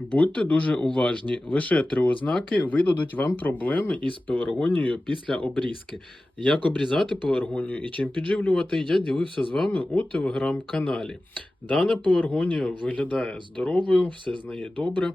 Будьте дуже уважні. Лише три ознаки видадуть вам проблеми із пеларгонією після обрізки. Як обрізати пеларгонію і чим підживлювати, я ділився з вами у телеграм-каналі. Дана пеларгонія виглядає здоровою, все з неї добре,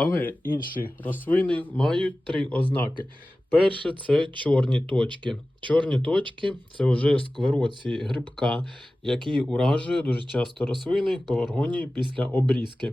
але інші рослини мають три ознаки. Перше це чорні точки. Чорні точки це вже склероції грибка, який уражує дуже часто рослини пеларгонії після обрізки.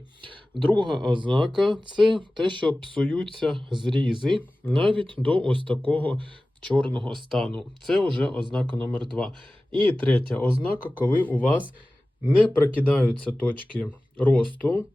Друга ознака це те, що псуються зрізи навіть до ось такого чорного стану. Це вже ознака номер два. І третя ознака, коли у вас не прокидаються точки росту.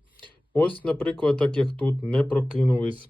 Ось, наприклад, так як тут не прокинулись,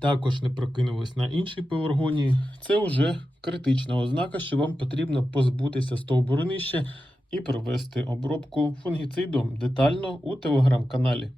також не прокинулись на іншій пеларгонії. Це вже критична ознака, що вам потрібно позбутися стовбурнища і провести обробку фунгіцидом детально у телеграм-каналі.